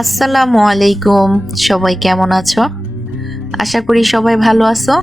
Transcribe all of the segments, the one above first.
আসসালামু আলাইকুম। সবাই কেমন আছো? আশা করি সবাই ভালো আছো।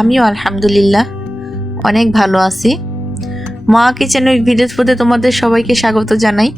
আমিও আলহামদুলিল্লাহ অনেক ভালো আছি। মা কিচেন উইক ভিডিওর প্রতি তোমাদের সবাইকে স্বাগত জানাই।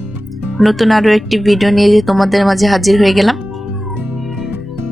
নতুন আরও একটি ভিডিও নিয়ে যে তোমাদের মাঝে হাজির হয়ে গেলাম।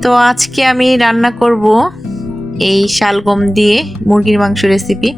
তো আজকে আমি রান্না করব এই শালগম দিয়ে মুরগির মাংস রেসিপি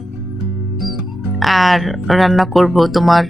আর রান্না করব তোমার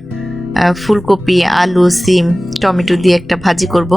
ফুলকপি, আলু, সিম, টমেটো দিয়ে একটা ভাজি করব।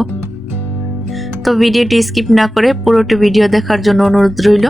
তো ভিডিওটি স্কিপ না করে পুরোটি ভিডিও দেখার জন্য অনুরোধ রইল।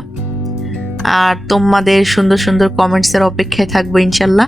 আর তোমাদের সুন্দর সুন্দর কমেন্টসের অপেক্ষায় থাকব ইনশাল্লাহ।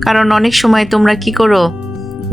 কারণ অনেক সময় তোমরা কি করো?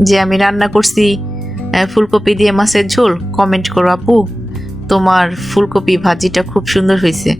যে আমি রান্না করছি ফুলকপি দিয়ে মাছের ঝোল কমেন্ট করো, আপু, তোমার ফুলকপি ভাজিটা খুব সুন্দর হয়েছে।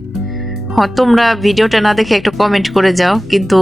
হ্যাঁ তোমরা ভিডিওটা না দেখে একটা কমেন্ট করে যাও। কিন্তু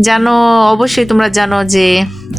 জানো, অবশ্যই তোমরা জানো যে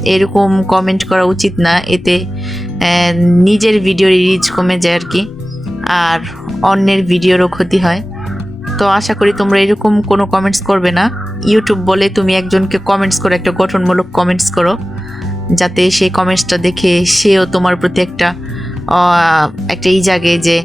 এরকম কমেন্ট করা উচিত না। এতে নিজের ভিডিওর রিচ কমে যায় আর কি। আর অন্যের ভিডিওরও ক্ষতি হয়। তো আশা করি তোমরা এরকম কোনো কমেন্টস করবে না। ইউটিউব বলে তুমি একজনকে কমেন্টস করো, একটা গঠনমূলক কমেন্টস করো। যাতে সেই কমেন্টসটা দেখে সেও তোমার প্রতি একটা একটা ই জাগে যে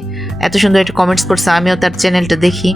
এত সুন্দর একটা কমেন্টস করছে, আমিও তার চ্যানেলটা দেখি।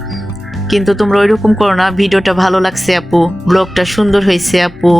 কিন্তু তোমরা ওইরকম করো না। ভিডিওটা ভালো লাগছে আপু ব্লগটা সুন্দর হয়েছে আপু।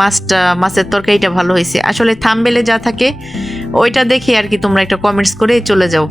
মাছটা, মাছের তরকারিটা ভালো হয়েছে। আসলে থামবেলে যা থাকে, ওইটা দেখে আর কি তোমরা একটা কমেন্টস করে চলে যাও।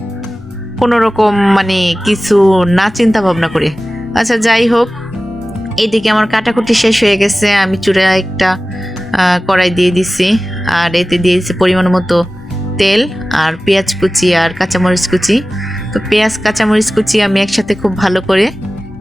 কোনো রকম মানে কিছু না চিন্তা ভাবনা করে। আচ্ছা যাই হোক এইদিকে আমার কাটাকুটি শেষ হয়ে গেছে। আমি চূড়া একটা কড়াই দিয়ে দিছি। আর এতে দিয়ে দিছি পরিমাণ মতো তেল আর পেঁয়াজ কুচি আর কাঁচামরিচ কুচি। তো পেঁয়াজ, কাঁচামরিচ কুচি আমি একসাথে খুব ভালো করে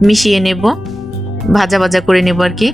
মিশিয়ে নেব। ভাজা ভাজা করে নেব আর কি।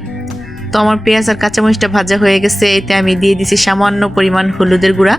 তো আমার পেঁয়াজ আর কাঁচামরিচটা ভাজা হয়ে গেছে। এতে আমি দিয়ে দিছি সামান্য পরিমাণ হলুদের গুঁড়া।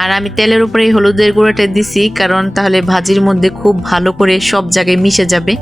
আর আমি তেলের উপরে এই হলুদের গুঁড়োটা দিছি, কারণ তাহলে ভাজির মধ্যে খুব ভালো করে সব জায়গায় মিশে যাবে।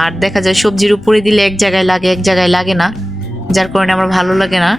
আর দেখা যায় সবজির উপরে দিলে এক জায়গায় লাগে, এক জায়গায় লাগে না, যার কারণে আমার ভালো লাগে না।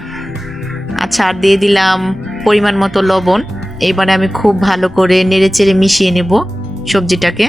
আচ্ছা আর দিয়ে দিলাম পরিমাণ মতো লবণ। এবারে আমি খুব ভালো করে নেড়ে চেড়ে মিশিয়ে নেব সবজিটাকে।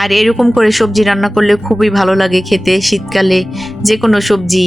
আর এরকম করে সবজি রান্না করলে খুবই ভালো লাগে খেতে। শীতকালে যে কোনো সবজি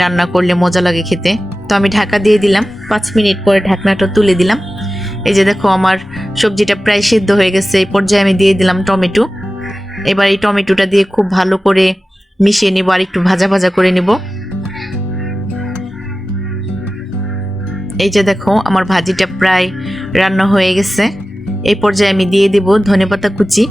রান্না করলে মজা লাগে খেতে। তো আমি ঢাকা দিয়ে দিলাম, পাঁচ মিনিট পরে ঢাকনাটা তুলে দিলাম। এই যে দেখো আমার সবজিটা প্রায় সিদ্ধ হয়ে গেছে, এই পর্যায়ে আমি দিয়ে দিলাম টমেটো। এবার এই টমেটোটা দিয়ে খুব ভালো করে মিশিয়ে নেব, আর একটু ভাজা ভাজা করে নেব। এই যে দেখো আমার ভাজিটা প্রায় রান্না হয়ে গেছে। এই পর্যায়ে আমি দিয়ে দেব ধনেপাতা কুচি।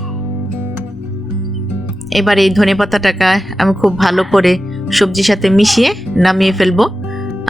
এবার এই ধনে ধনেপাতাটাকে আমি খুব ভালো করে সবজির সাথে মিশিয়ে নামিয়ে ফেলব।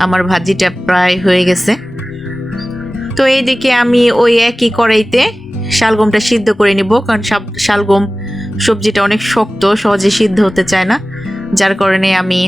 আমার ভাজিটা প্রায় হয়ে গেছে। তো এইদিকে আমি ওই একই কড়াইতে শালগমটা সিদ্ধ করে নিব, কারণ শালগম সবজিটা অনেক শক্ত, সহজে সিদ্ধ হতে চায় না। যার কারণে আমি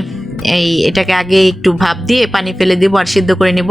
এই এটাকে আগে একটু ভাপ দিয়ে পানি ফেলে দিব আর সিদ্ধ করে নিব।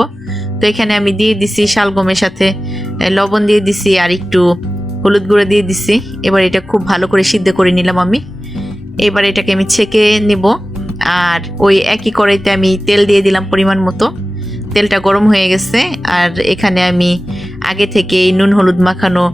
তো এখানে আমি দিয়ে দিছি শালগমের সাথে লবণ দিয়ে দিছি আর একটু হলুদ গুঁড়ো দিয়ে দিছি। এবার এটা খুব ভালো করে সিদ্ধ করে নিলাম আমি। এবার এটাকে আমি ছেঁকে নেব। আর ওই একই কড়াইতে আমি তেল দিয়ে দিলাম পরিমাণ মতো। তেলটা গরম হয়ে গেছে। আর এখানে আমি আগে থেকে নুন হলুদ মাখানো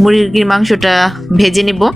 মুরগির মাংসটা ভেজে নেব।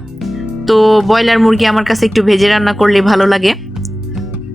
তো ব্রয়লার মুরগি আমার কাছে একটু ভেজে রান্না করলে ভালো লাগে।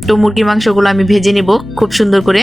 তো মুরগির মাংসগুলো আমি ভেজে নেব খুব সুন্দর করে।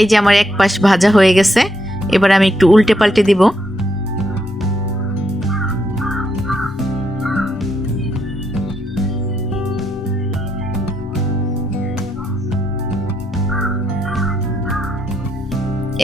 এই যে আমার এক পাশ ভাজা হয়ে গেছে, এবার আমি একটু উল্টে পাল্টে দিব।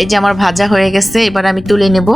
এই যে আমার ভাজা হয়ে গেছে, এবার আমি তুলে নেব।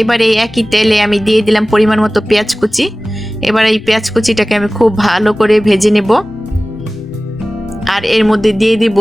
এবার এই একই তেলে আমি দিয়ে দিলাম পরিমাণ মতো পেঁয়াজ কুচি। এবার এই পেঁয়াজ কুচিটাকে আমি খুব ভালো করে ভেজে নেব। আর এর মধ্যে দিয়ে দিব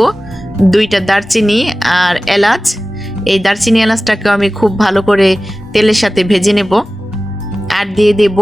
দুইটা দারচিনি আর এলাচ। এই দারচিনি এলাচটাকে আমি খুব ভালো করে তেলের সাথে ভেজে নেব। আর দিয়ে দেব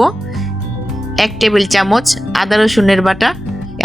এক টেবিল চামচ আদা রসুনের বাটা।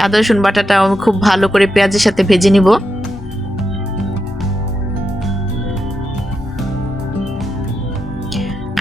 আদা রসুন বাটাটা আমি খুব ভালো করে পেঁয়াজের সাথে ভেজে নিব।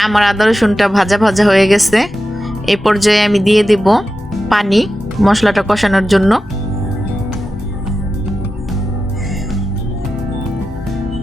আমার আদা রসুনটা ভাজা ভাজা হয়ে গেছে। এ পর্যায়ে আমি দিয়ে দেব পানি মশলাটা কষানোর জন্য।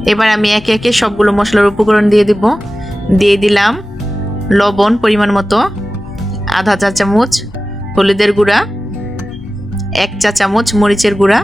এবার আমি একে একে সবগুলো মশলার উপকরণ দিয়ে দিব। দিয়ে দিলাম লবণ পরিমাণ মতো, আধা চা চামচ হলুদের গুঁড়া, এক চা চামচ মরিচের গুঁড়া,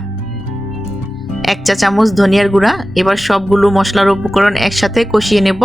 এক চা চামচ ধনিয়ার গুঁড়া। এবার সবগুলো মশলার উপকরণ একসাথে কষিয়ে নেব।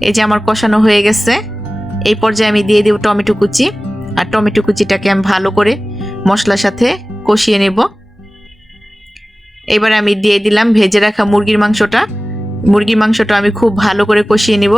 এই যে আমার কষানো হয়ে গেছে। এই পর্যায়ে আমি দিয়ে দেব টমেটো কুচি। আর টমেটো কুচিটাকে আমি ভালো করে মশলার সাথে কষিয়ে নেব। এবার আমি দিয়ে দিলাম ভেজে রাখা মুরগির মাংসটা। মুরগির মাংসটা আমি খুব ভালো করে কষিয়ে নেব।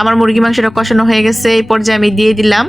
আমার মুরগি মাংসটা কষানো হয়ে গেছে, এই পর্যায়ে আমি দিয়ে দিলাম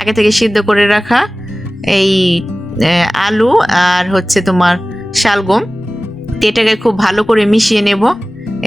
আগে থেকে সিদ্ধ করে রাখা এই আলু আর হচ্ছে তোমার শালগম। এটাকে খুব ভালো করে মিশিয়ে নেব।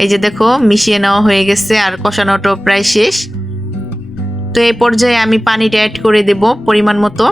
এই যে দেখো, মিশিয়ে নেওয়া হয়ে গেছে আর কষানোটা প্রায় শেষ। তো এই পর্যায়ে আমি পানিটা অ্যাড করে দেব পরিমাণ মতো।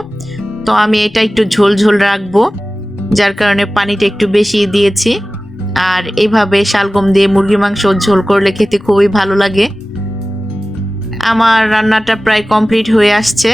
তো আমি এটা একটু ঝোল ঝোল রাখব, যার কারণে পানিটা একটু বেশি দিয়েছি। আর এইভাবে শালগম দিয়ে মুরগির মাংস ঝোল করলে খেতে খুবই ভালো লাগে। আমার রান্নাটা প্রায় কমপ্লিট হয়ে আসছে।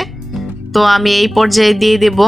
তো আমি এই পর্যায়ে দিয়ে দেব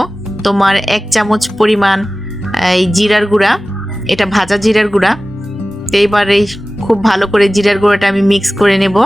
তোমার এক চামচ পরিমাণ, এই জিরার গুঁড়া। এটা ভাজা জিরার গুঁড়া। তো এইবার এই খুব ভালো করে জিরার গুঁড়াটা আমি মিক্স করে নেব।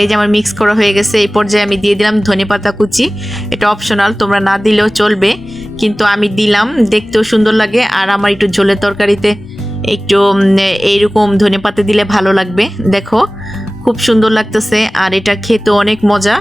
এই যে আমার মিক্স করা হয়ে গেছে, এই পর্যায়ে আমি দিয়ে দিলাম ধনেপাতা কুচি। এটা অপশনাল তোমরা না দিলেও চলবে, কিন্তু আমি দিলাম, দেখতেও সুন্দর লাগে, আর আমার একটু ঝোলের তরকারিতে একটু এইরকম ধনেপাতা দিলে ভালো লাগবে। দেখো, খুব সুন্দর লাগতেছে, আর এটা খেতে অনেক মজা।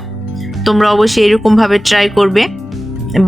তোমরা অবশ্যই এরকমভাবে ট্রাই করবে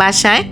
বাসায়।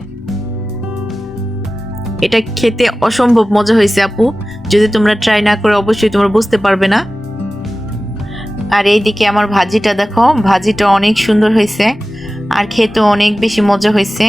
এটা খেতে অসম্ভব মজা হয়েছে আপু। যদি তোমরা ট্রাই না করে, অবশ্যই তোমরা বুঝতে পারবে না। আর এইদিকে আমার ভাজিটা দেখো, ভাজিটা অনেক সুন্দর হয়েছে আর খেতে অনেক বেশি মজা হয়েছে।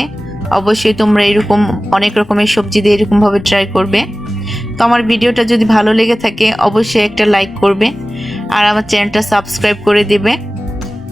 অবশ্যই তোমরা এরকম অনেক রকমের সবজি দিয়ে এরকমভাবে ট্রাই করবে। তো আমার ভিডিওটা যদি ভালো লেগে থাকে, অবশ্যই একটা লাইক করবে আর আমার চ্যানেলটা সাবস্ক্রাইব করে দেবে।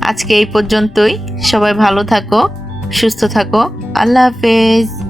আজকে এই পর্যন্তই। সবাই ভালো থাকো, সুস্থ থাকো। আল্লাহ হাফেজ।